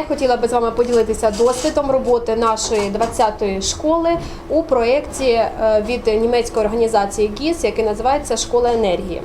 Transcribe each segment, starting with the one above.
Я хотіла би з вами поділитися досвідом роботи нашої 20-ї школи у проєкті е, від німецької організації ГІС, який називається Школа енергії.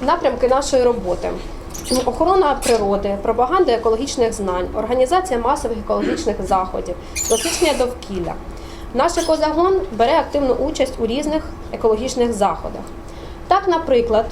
Напрямки нашої роботи. Охорона природи, пропаганда екологічних знань, організація масових екологічних заходів, дослідження довкілля. Наш екозагон бере активну участь у різних екологічних заходах. Так, наприклад,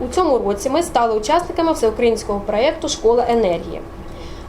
у цьому році ми стали учасниками всеукраїнського проєкту Школа енергії.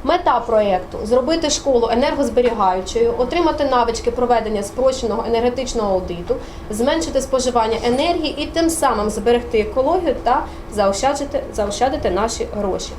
Мета проєкту зробити школу енергозберігаючою, отримати навички проведення спрощеного енергетичного аудиту, зменшити споживання енергії і тим самим зберегти екологію та заощаджити, заощадити наші гроші.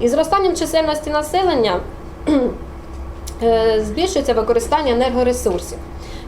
Із зростанням чисельності населення е, збільшується використання енергоресурсів.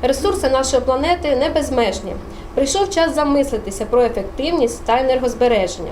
Ресурси нашої планети не безмежні. Прийшов час замислитися про ефективність та енергозбереження.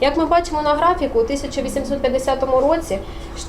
Як ми бачимо на графіку, у 1850 році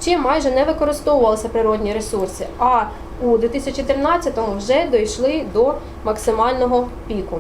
ще майже не використовувалися природні ресурси, а у 2013-му вже дійшли до максимального піку.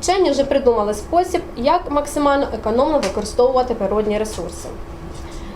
Вчені вже придумали спосіб, як максимально економно використовувати природні ресурси.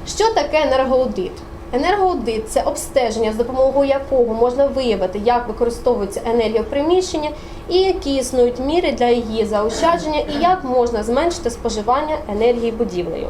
Що таке енергоаудит? Енергоаудит це обстеження, з допомогою якого можна виявити, як використовується енергія в приміщенні і які існують міри для її заощадження, і як можна зменшити споживання енергії будівлею.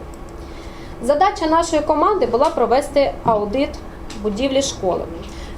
Задача нашої команди була провести аудит будівлі школи.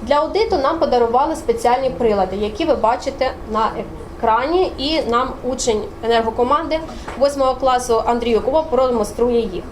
Для аудиту нам подарували спеціальні прилади, які ви бачите на екрані, і нам учень енергокоманди 8 класу Андрій Юкова продемонструє їх.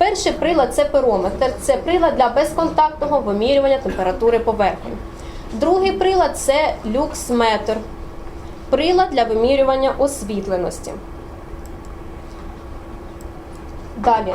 Перший прилад це перометр. Це прилад для безконтактного вимірювання температури поверхні. Другий прилад це люксметр. Прилад для вимірювання освітленості. Далі.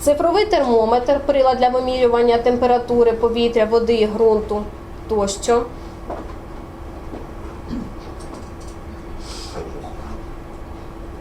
Цифровий термометр, прилад для вимірювання температури повітря, води, ґрунту тощо.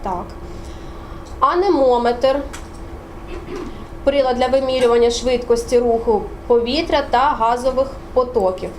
Так. Анемометр, прилад для вимірювання швидкості руху повітря та газових потоків.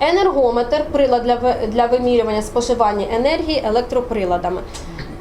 Енергометр прилад для, для вимірювання споживання енергії електроприладами.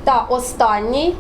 Та останній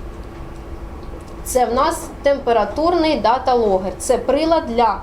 це в нас температурний даталогер. Це прилад для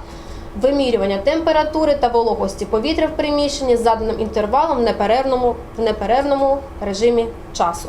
вимірювання температури та вологості повітря в приміщенні з заданим інтервалом в неперервному, в неперервному режимі часу.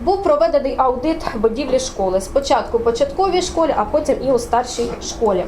Був проведений аудит будівлі школи. Спочатку у початковій школі, а потім і у старшій школі.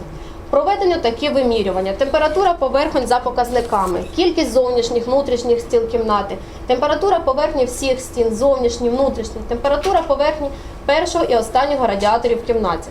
Проведено такі вимірювання: температура поверхонь за показниками, кількість зовнішніх внутрішніх стіл кімнати, температура поверхні всіх стін, зовнішні, внутрішні, температура поверхні першого і останнього радіаторів в кімнаті.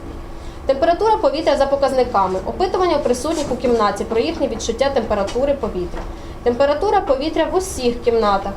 Температура повітря за показниками, опитування присутніх у кімнаті про їхнє відчуття температури повітря, температура повітря в усіх кімнатах,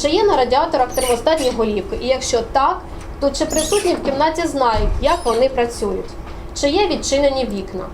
чи є на радіаторах термостатні голівки, і якщо так, то чи присутні в кімнаті знають, як вони працюють, чи є відчинені вікна.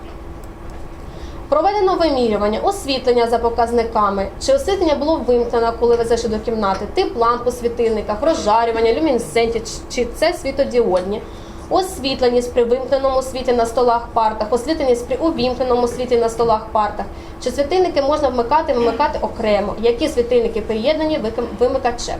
Проведено вимірювання, освітлення за показниками, чи освітлення було вимкнено, коли ви зайшли до кімнати, тип ламп у світильниках, розжарювання, люмінесценті, чи це світодіодні, освітленість при вимкненому світлі на столах партах, освітленість при увімкненому світлі на столах партах, чи світильники можна вмикати, вимикати окремо, які світильники приєднані вимикачем.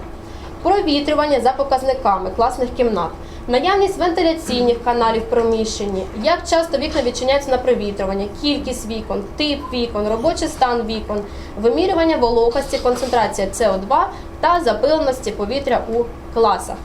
Провітрювання за показниками класних кімнат. Наявність вентиляційних каналів в як часто вікна відчиняються на провітрювання, кількість вікон, тип вікон, робочий стан вікон, вимірювання вологості, концентрація СО2 та запиленості повітря у класах.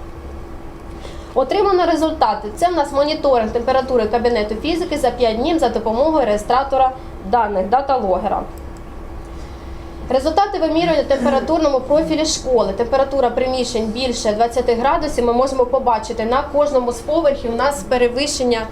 Отримано результати. Це в нас моніторинг температури кабінету фізики за 5 днів за допомогою реєстратора даних даталогера. Результати вимірювання в температурному профілі школи. Температура приміщень більше 20 градусів. Ми можемо побачити на кожному з поверхів у нас перевищення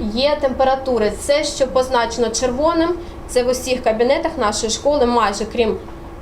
є температури. Це, що позначено червоним, це в усіх кабінетах нашої школи, майже крім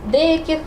деяких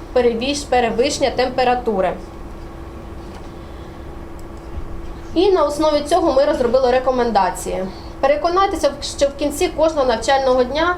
перевищення температури. І на основі цього ми розробили рекомендації. Переконайтеся, що в кінці кожного навчального дня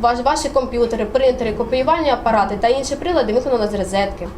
ваш- ваші комп'ютери, принтери, копіювальні апарати та інші прилади вимкнено з розетки.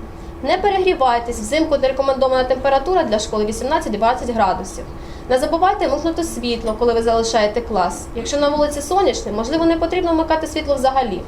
Не перегрівайтесь, взимку рекомендована температура для школи 18-20 градусів. Не забувайте вимкнути світло, коли ви залишаєте клас. Якщо на вулиці сонячне, можливо, не потрібно вмикати світло взагалі.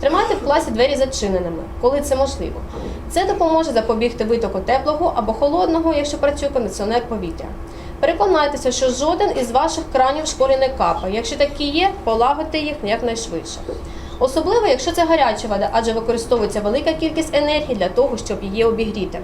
Тримати в класі двері зачиненими, коли це можливо. Це допоможе запобігти витоку теплого або холодного, якщо працює кондиціонер повітря. Переконайтеся, що жоден із ваших кранів в школі не капає. Якщо такі є, полагодьте їх якнайшвидше. Особливо, якщо це гаряча вода, адже використовується велика кількість енергії для того, щоб її обігріти.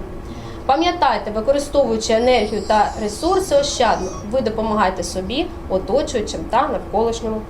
Пам'ятайте, використовуючи енергію та ресурси ощадно, ви допомагаєте собі, оточуючим та навколишньому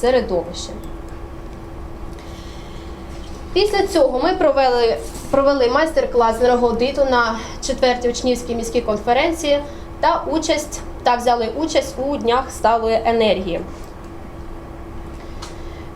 середовищі. Після цього ми провели, провели майстер-клас енергоаудиту на 4-й учнівській міській конференції та участь та взяли участь у днях сталої енергії.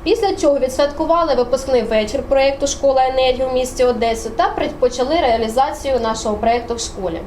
Після чого відсвяткували випускний вечір проєкту Школа енергії у місті Одесу та почали реалізацію нашого проєкту в школі.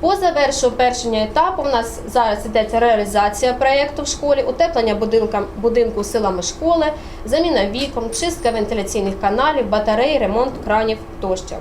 По завершенню етапу в нас зараз йдеться реалізація проєкту в школі, утеплення будинка, будинку силами школи, заміна вікон, чистка вентиляційних каналів, батарей, ремонт кранів тощо.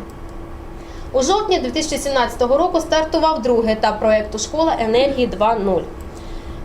У жовтні 2017 року стартував другий етап проєкту Школа енергії 2.0.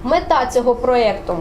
Мета цього проєкту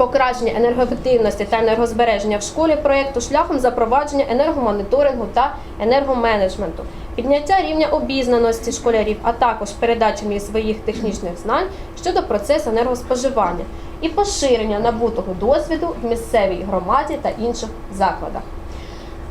покращення енергоефективності та енергозбереження в школі проєкту шляхом запровадження енергомоніторингу та енергоменеджменту, підняття рівня обізнаності школярів, а також передача їм своїх технічних знань щодо процесу енергоспоживання і поширення набутого досвіду в місцевій громаді та інших закладах.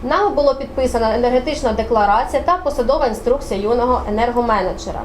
Нами було підписана енергетична декларація та посадова інструкція юного енергоменеджера.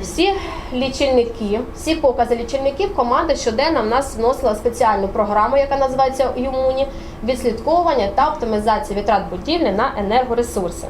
Всі лічильники, всі покази лічильників команда щоденно в нас вносила спеціальну програму, яка називається ЮМУНІ, відслідковування та оптимізації витрат будівлі на енергоресурси.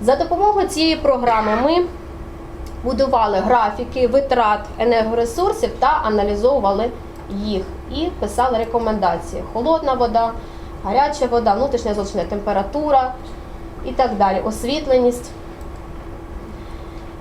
За допомогою цієї програми ми будували графіки витрат енергоресурсів та аналізовували їх і писали рекомендації: холодна вода, гаряча вода, внутрішня зовнішня температура і так далі, освітленість.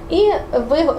І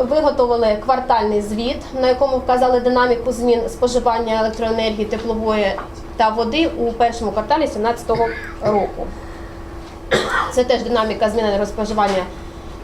виготовили квартальний звіт, на якому вказали динаміку змін споживання електроенергії, теплової та води у першому кварталі 2017 року. Це теж динаміка зміни розпоживання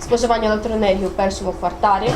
споживання електроенергії у першому кварталі.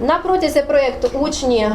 На протязі проєкту учні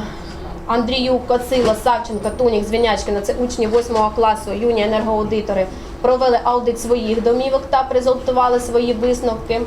Андріюк, Коцило, Савченко, Тунік, Звінячкіна, це учні 8 класу, юні енергоаудитори, провели аудит своїх домівок та презентували свої висновки.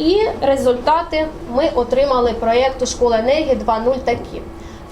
І результати ми отримали проєкту Школа енергії 2.0 такі.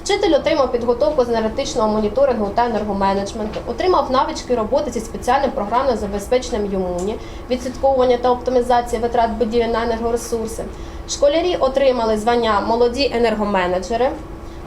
Вчитель отримав підготовку з енергетичного моніторингу та енергоменеджменту, отримав навички роботи зі спеціальним програмним забезпеченням ЮМУНІ, відслідковування та оптимізації витрат будівель на енергоресурси. Школярі отримали звання молоді енергоменеджери.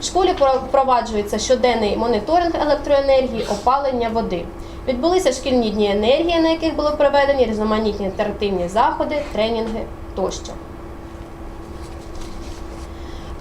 В школі впроваджується щоденний моніторинг електроенергії, опалення води. Відбулися шкільні дні енергії, на яких були проведені різноманітні інтерактивні заходи, тренінги тощо.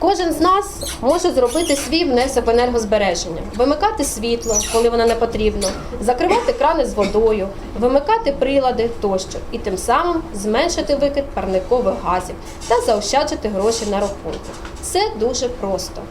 Кожен з нас може зробити свій внесок в енергозбереження, вимикати світло, коли воно не потрібно, закривати крани з водою, вимикати прилади тощо, і тим самим зменшити викид парникових газів та заощаджити гроші на рахунку. Це дуже просто.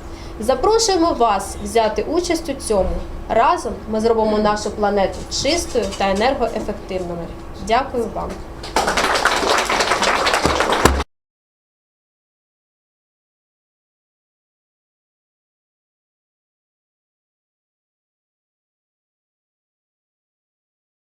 Запрошуємо вас взяти участь у цьому. Разом ми зробимо нашу планету чистою та енергоефективною. Дякую вам.